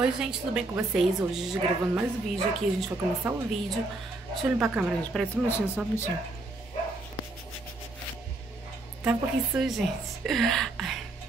Oi gente, tudo bem com vocês? Hoje a gente gravando mais um vídeo aqui, a gente vai começar o vídeo. Deixa eu limpar a câmera, gente, peraí, só um minutinho, só um minutinho. Tá um pouquinho sujo, gente.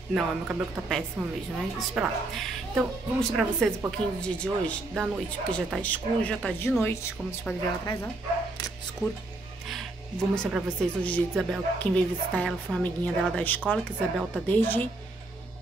Não, é meu cabelo que tá péssimo mesmo, né? Deixa pra lá Então, vou mostrar pra vocês um pouquinho do dia de hoje, da noite Porque já tá escuro, já tá de noite, como vocês podem ver lá atrás, ó. Escuro. Vou mostrar pra vocês o dia de Isabel Quem veio visitar ela foi uma amiguinha dela da escola Que Isabel tá desde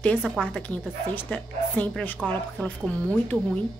terça, quarta, quinta, sexta, sempre à escola, porque ela ficou muito ruim.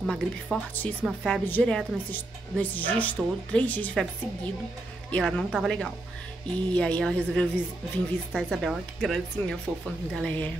Uma gripe fortíssima, febre direto nesses, nesses dias todos, três dias de febre seguido. E ela não tava legal. E aí ela resolveu vis vir visitar a Isabela, que gracinha fofa. O dela é.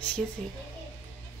Esqueci.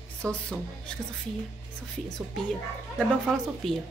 Sossô. Acho que é Sofia. Sofia, Sofia. Isabel fala Sofia.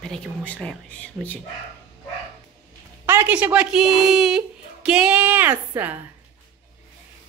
Peraí que eu vou mostrar elas. Um Olha quem chegou aqui! Quem é essa?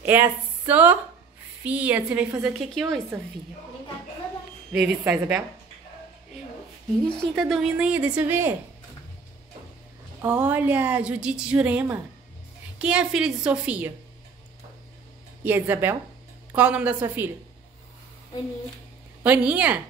É a Sofia. Você vai fazer o que aqui hoje, Sofia? Veio visitar a Isabel? Ih, quem tá dormindo aí? Deixa eu ver. Olha, Judite Jurema. Quem é a filha de Sofia? E a Isabel? Qual o nome da sua filha? Aninha. Aninha?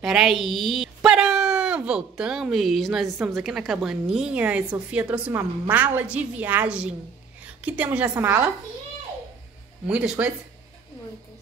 Peraí. Param! Voltamos. Nós estamos aqui na cabaninha e Sofia trouxe uma mala de viagem. O que temos nessa mala? Muitas coisas? Muitas.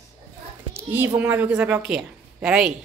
E vamos lá ver o que Isabel quer. Pera aí.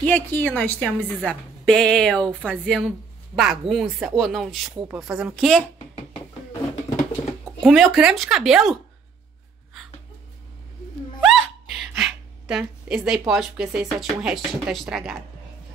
E aqui nós temos Isabel fazendo bagunça. Ou oh, não, desculpa. Fazendo o quê? Comeu creme de cabelo? Ah, tá. Esse daí pode, porque esse aí só tinha um restinho, tá estragado.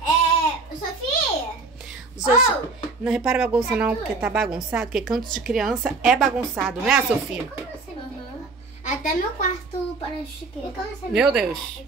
É, Sofia! Sofia oh, não repara bagunça não, porque tá bagunçado. Porque canto de criança é bagunçado, né, Sofia? Até meu quarto parece chiqueiro. Meu Deus.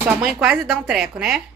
Sua mãe quase dá um treco, né?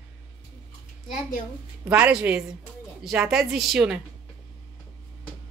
Já deu. Várias vezes. Já até desistiu, né?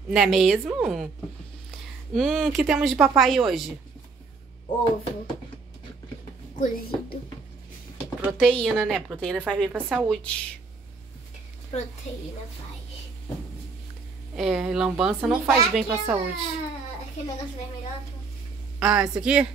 Não é mesmo? Hum, que temos de papai hoje? Ovo. Cozido. Proteína, né? Proteína faz bem pra saúde. Proteína faz. É, lambança não faz bem pra saúde. Aquele negócio vermelho ah, esse aqui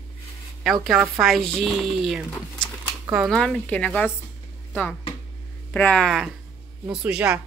é o que ela faz de... Qual é o nome? Que negócio? Toma. Pra não sujar.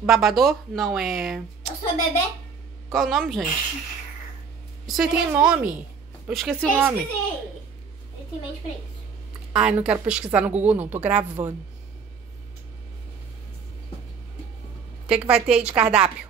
Babador? Não, é... Eu sou bebê? Qual é o nome, gente? Isso aí tem nome. Eu esqueci o nome. Pesquisei. Eu tenho mente pra isso. Ai, não quero pesquisar no Google, não. Tô gravando. O que, que vai ter aí de cardápio?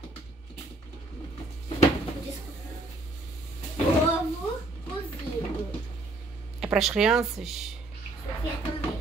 É para as crianças? Sofia também.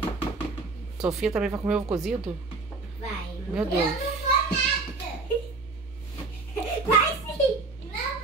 Sofia também vai comer ovo cozido? Vai. Meu Deus. Eu não vou nada. Vai sim. Não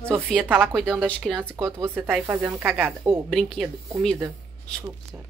vou. Sofia tá lá cuidando das crianças enquanto você tá aí fazendo cagada. Ou oh, brinquedo, comida. Desculpa, senhora.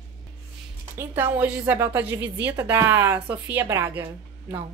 Então, hoje Isabel tá de visita da Sofia Braga. Não.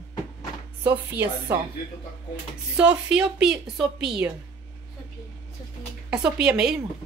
Sofia só. Tá Sofia ou Pi... Sofia? É Sopia mesmo?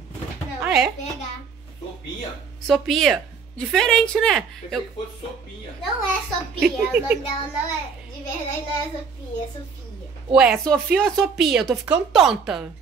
Não, ah, é? Pegar. Sopinha? Sopia. Diferente, né? Pensei Eu... que fosse Sopinha. Não é Sopia. o nome dela não é. De verdade não é Sofia, é Sofia. Ué, Sofia ou Sopia? Eu tô ficando tonta.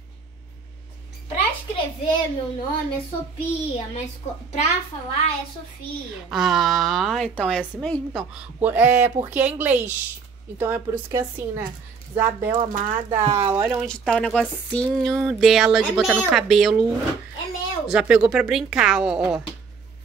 Pra escrever meu nome é Sofia, mas pra falar é Sofia. Ah, então é assim mesmo, então. É porque é inglês. Então é por isso que é assim, né? Isabel, amada, olha onde tá o negocinho dela de é botar meu. no cabelo. É meu. Já pegou pra brincar, ó, ó.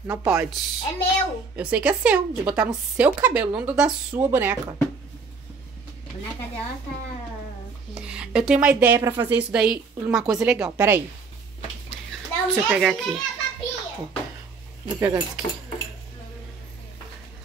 Não pode. É meu. Eu sei que é seu, de botar no seu cabelo, não do da sua boneca. A boneca dela tá... Eu tenho uma ideia pra fazer isso daí, uma coisa legal. Peraí. Não Deixa eu pegar aqui. Vou pegar isso aqui.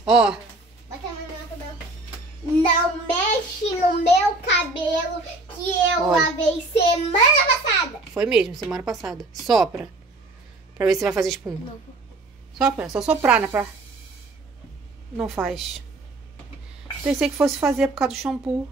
Ó. Bota a mão no meu cabelo. Não mexe no meu cabelo que eu Olha. lavei semana passada. Foi mesmo, semana passada. Sopra. Pra ver se vai fazer espuma. Não. Sopra, só soprar, né? Pra... Não faz. Pensei que fosse fazer por causa do shampoo.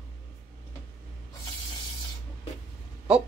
Oh.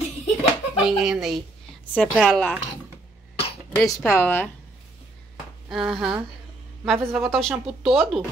Me enganei. Isso é pra lá. Deixa pra lá. Aham. Uhum. Mas você vai botar o shampoo todo?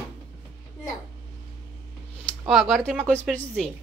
Não. Ó, agora tem uma coisa pra dizer.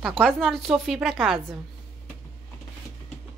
Tá quase na hora de Sofia ir pra casa.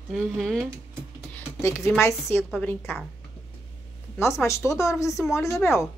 Uhum. Tem que vir mais cedo pra brincar. Nossa, mas toda hora você se molha, Isabel.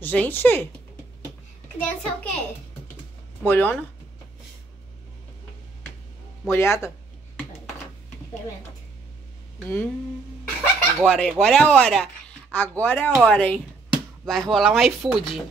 Gente, Criança é o quê? molhona? Molhada? Experimenta. Hum. Agora, agora é a hora. Agora é a hora, hein? Vai rolar um iFood.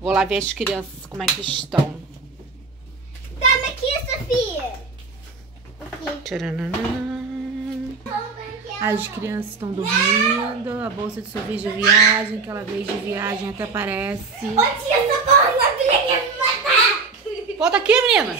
Vou lá ver as crianças como é que estão. Toma aqui, Sofia. Aqui. Tcharanana. As crianças estão dormindo. A bolsa de Sofia de viagem, que ela veio de viagem até parece. Ô tia, filha quer me matar. Volta aqui, menina.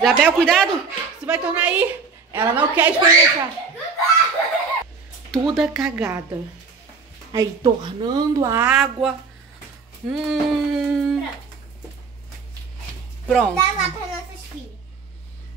Isabel, cuidado. Você vai tornar aí. Ela não quer experimentar. Toda cagada. Aí, tornando a água. Hum. Pronto. Dá lá para nossas filhas.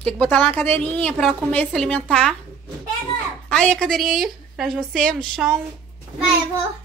Tem que botar lá na cadeirinha pra ela comer, se alimentar. Pega ela. Aí, a cadeirinha aí. Atrás de você, no chão. Vai, eu vou.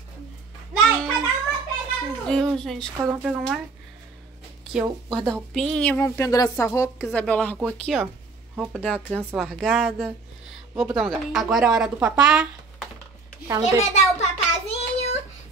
Vai, cada uma pega Meu um. Deus, gente. Cada um pega uma. Aqui é o guarda-roupinha. Vamos pendurar essa roupa que a Isabel largou aqui, ó. Roupa dela, criança largada. Vou botar no lugar. Agora é a hora do papá. Tá Quem vai dar o papazinho?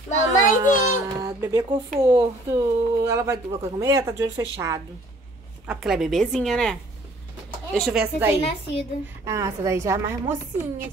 Mamãezinho. Ah, bebê conforto. Ela vai, vai comer, tá de olho fechado. Ah, porque ela é bebezinha, né? Deixa eu ver essa daí. nascido. Ah, essa daí já é mais mocinha.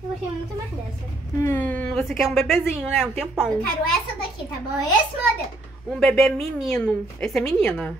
Eu gostei muito mais dessa. Hum, você quer um bebezinho, né? Um tempão. Eu quero essa daqui, tá bom? Esse modelo. Um bebê menino. Esse é menina.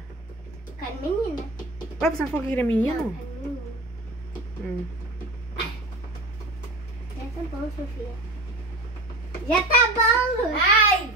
Eu quero menina. Ué, você não falou que ele é Não, eu menino? quero menina. Hum. Já tá bom, Sofia. Já tá bom, Lu. Ai!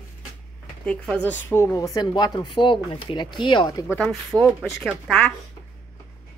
Tem que fazer fumos. Você não bota no fogo, minha filha. Aqui, ó. Tem que botar no fogo pra esquentar.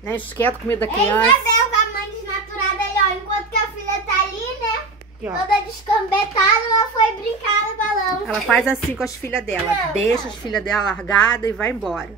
Né? Esquenta a comida da É criança. Isabel com a mãe desnaturada aí, ó. Enquanto que a filha tá ali, né? Aqui, ó. Toda descambetada, ela foi brincar no balão. Ela faz assim com as filhas dela. Não, Deixa não. as filhas dela largadas e vai embora.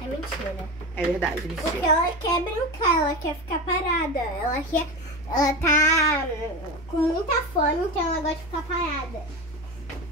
É mentira. É verdade, Porque mentira. ela quer brincar, ela quer ficar parada. Ela quer. Ela tá hum, com muita fome, então ela gosta de ficar parada.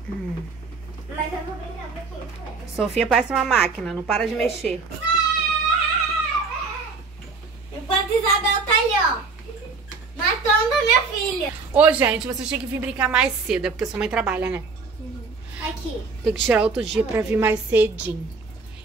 Hum. Mas eu vou brincar um pouquinho com ela. Sofia parece uma máquina, não para de mexer. Enquanto Isabel tá ali, ó. Matando a minha filha. Ô, gente, vocês têm que vir brincar mais cedo, é porque sua mãe trabalha, né? Aqui. Tem que tirar outro dia pra vir mais cedinho.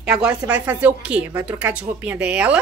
E agora você vai fazer o quê? Vai trocar de roupinha dela?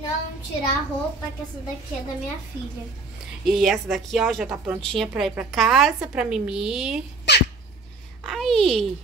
Não tirar a roupa, que essa daqui é da minha filha. E essa daqui, ó, já tá prontinha pra ir pra casa, pra mimir. Aí,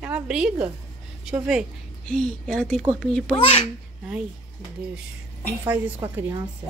ela briga. Deixa eu ver. Ih, ela tem corpinho de paninho. Ai, meu Deus. Não faz isso com a criança.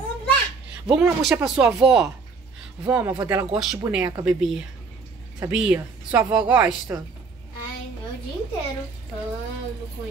Vamos lá mostrar pra sua avó? Vó, a avó dela gosta de boneca, bebê. Sabia? Sua avó gosta? Ai, é o dia inteiro falando com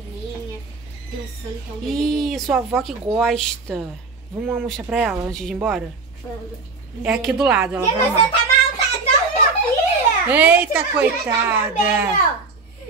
Que é um bebê. Ih, sua avó que gosta. Vamos lá mostrar pra ela antes de ir embora? É aqui do lado. Ela Você vai lá. tá maltratando minha filha! Eita, coitada.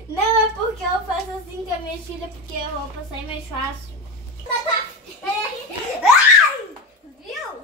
Não, é porque eu faço assim com a minha filha, porque eu vou passar mais fácil. Ai! Viu?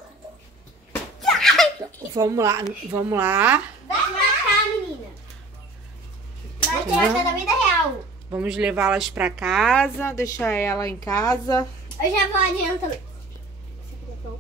Vamos lá, vamos lá. Vai matar a menina. Vai ter essa da vida real. Vamos levá-las pra casa, deixar ela em casa. Eu já vou adiantando.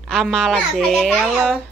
A mala Não, dela.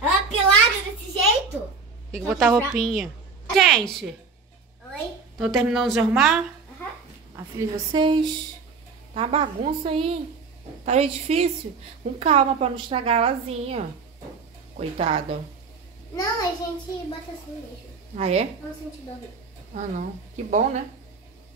Ela pelada desse jeito? Tem que botar roupinha. Gente, Oi? estão terminando de arrumar? Aham. A filha de vocês? Tá uma bagunça aí? Tá meio difícil. Com calma pra não estragar elazinha. Coitada. Não, a gente bota assim mesmo. Ah, é? Não senti dor. Ah, não. Que bom, né?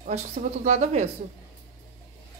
Eu acho que você botou do lado avesso.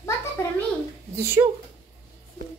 Bota pra mim. Desistiu?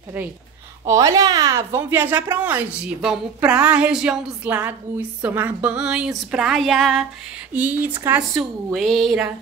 Peraí. Olha, vamos viajar pra onde? Vamos pra região dos lagos, tomar banhos de praia e de cachoeira.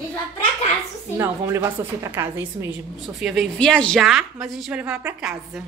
A vai pra casa, sim. Não, vamos levar a Sofia pra casa, é isso mesmo. Sofia veio viajar, mas a gente vai levar ela pra casa.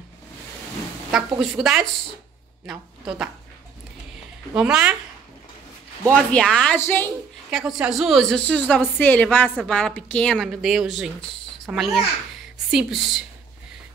Tá com pouca dificuldade? Não, então tá. Vamos lá? Boa viagem. Quer que eu te ajude? Deixa eu ajudar você a levar essa bala pequena, meu Deus, gente. Essa malinha simples,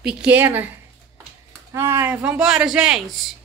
pequena. Ai, vambora, gente.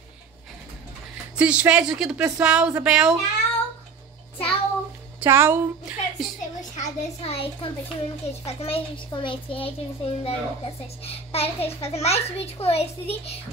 Se despede aqui do pessoal, Isabel. Tchau. Tchau. Tchau. Espero que vocês tenham gostado. é só like, compartilhando que a gente faça mais vídeos como esse e ativem o sininho das notificações para que a gente faça mais vídeos como esse.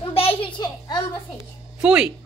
Um beijo, te amo vocês. Fui!